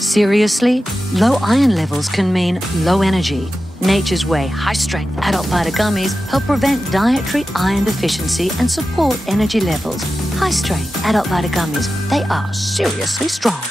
Seriously? Low iron levels can mean low energy. Nature's Way high strength adult Vita gummies help prevent dietary iron deficiency and support energy levels. High strength adult Vita gummies, they are seriously strong.